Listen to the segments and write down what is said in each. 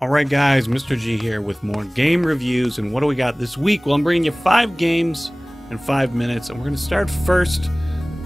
Alright guys, Mr. G here with more game reviews and what do we got this week? Well, I'm bringing you five games in five minutes and we're going to start first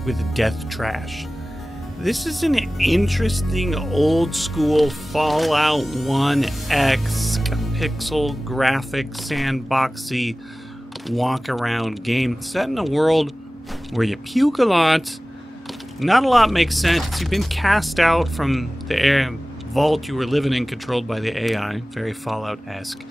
with Death Trash. This is an interesting old school Fallout 1X pixel graphic sandboxy walk around game set in a world where you puke a lot. Not a lot makes sense. You've been cast out from the air vault you were living in controlled by the AI, very Fallout-esque.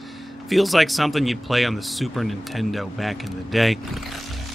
Feels like something you'd play on the Super Nintendo back in the day.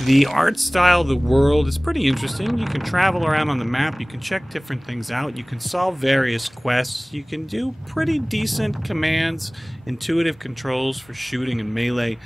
The art style of the world is pretty interesting. You can travel around on the map, you can check different things out, you can solve various quests, you can do pretty decent commands, intuitive controls for shooting and melee,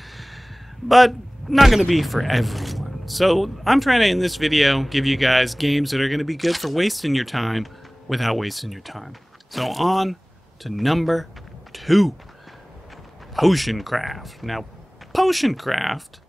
but not going to be for everyone. So I'm trying to, in this video, give you guys games that are going to be good for wasting your time without wasting your time. So on to number two, Potion Craft. Now, Potion Craft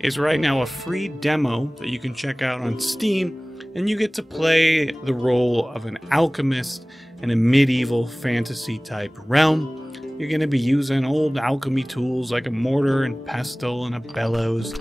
is right now a free demo that you can check out on Steam, and you get to play the role of an alchemist in a medieval fantasy type realm. You're going to be using old alchemy tools like a mortar and pestle and a bellows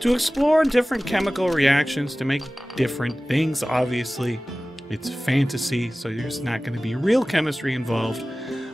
to explore different chemical reactions to make different things, obviously. It's fantasy, so there's not going to be real chemistry involved,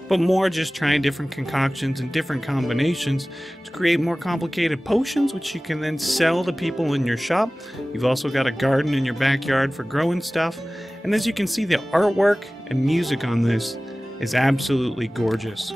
but more just trying different concoctions and different combinations to create more complicated potions, which you can then sell to people in your shop. You've also got a garden in your backyard for growing stuff, and as you can see, the artwork and music on this is absolutely gorgeous.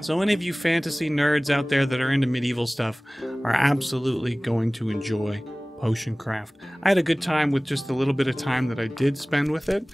So, any of you fantasy nerds out there that are into medieval stuff are absolutely going to enjoy potion craft. I had a good time with just a little bit of time that I did spend with it,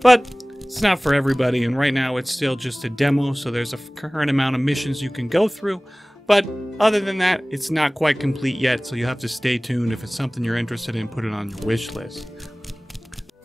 but it's not for everybody, and right now it's still just a demo, so there's a current amount of missions you can go through. But other than that, it's not quite complete yet, so you have to stay tuned. If it's something you're interested in, put it on your wish list.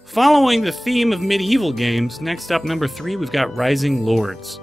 Following the theme of medieval games, next up, number three, we've got Rising Lords.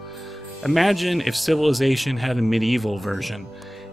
Imagine if Civilization had a medieval version.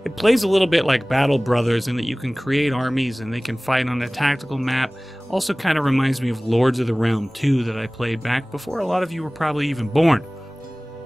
It plays a little bit like Battle Brothers in that you can create armies and they can fight on a tactical map. Also, kind of reminds me of Lords of the Realm 2 that I played back before a lot of you were probably even born.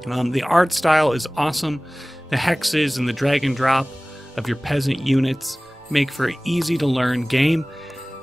Um, the art style is awesome. The hexes and the drag and drop of your peasant units make for an easy to learn game.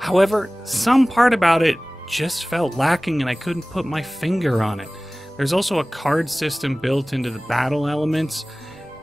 However, some part about it just felt lacking and I couldn't put my finger on it. There's also a card system built into the battle elements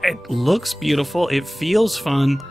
it looks beautiful, it feels fun,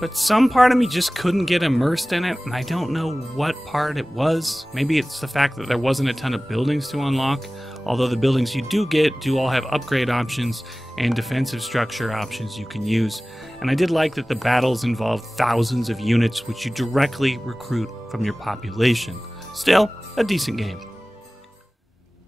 but some part of me just couldn't get immersed in it, and I don't know what part it was. Maybe it's the fact that there wasn't a ton of buildings to unlock, although the buildings you do get do all have upgrade options and defensive structure options you can use. And I did like that the battles involve thousands of units which you directly recruit from your population. Still, a decent game.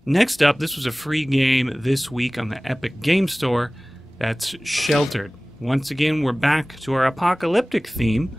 Next up, this was a free game this week on the Epic Game Store, that's Sheltered. Once again, we're back to our apocalyptic theme.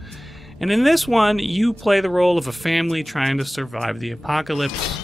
And in this one, you play the role of a family trying to survive the apocalypse.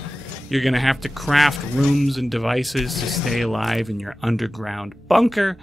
You're going to have to craft rooms and devices to stay alive in your underground bunker.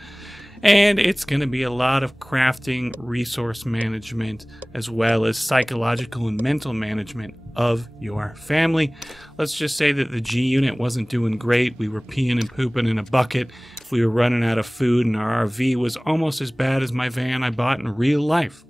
And it's going to be a lot of crafting, resource management, as well as psychological and mental management of your family. Let's just say that the G unit wasn't doing great. We were peeing and pooping in a bucket. We were running out of food, and our RV was almost as bad as my van I bought in real life.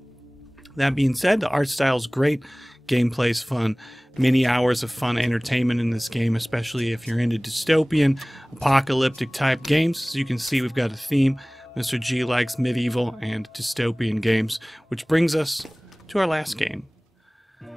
That being said, the art style is great, gameplay's fun, many hours of fun entertainment in this game, especially if you're into dystopian, apocalyptic type games. As you can see, we've got a theme. Mr. G likes medieval and dystopian games, which brings us to our last game.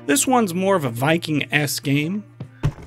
This one's more of a Viking-esque game.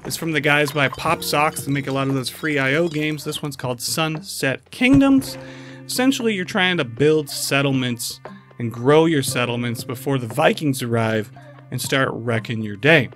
It's from the guys by PopSox that make a lot of those free IO games. This one's called Sunset Kingdoms. Essentially, you're trying to build settlements and grow your settlements before the Vikings arrive and start wrecking your day.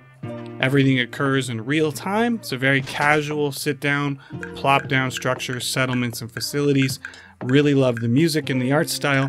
Everything occurs in real time. It's a very casual sit down, plop down structure, settlements, and facilities. Really love the music and the art style.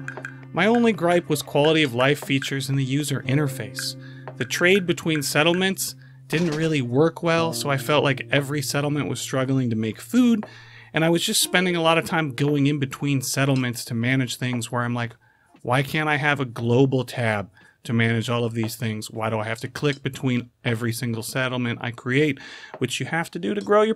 My only gripe was quality of life features in the user interface. The trade between settlements didn't really work well, so I felt like every settlement was struggling to make food, and I was just spending a lot of time going in between settlements to manage things where I'm like, why can't I have a global tab to manage all of these things? Why do I have to click between every single settlement I create, which you have to do to grow your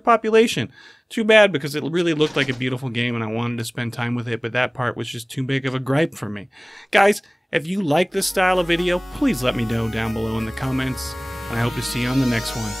population? Too bad because it really looked like a beautiful game and I wanted to spend time with it, but that part was just too big of a gripe for me. Guys, if you like this style of video, please let me know down below in the comments, and I hope to see you on the next one.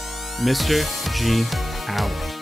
Mr. G out.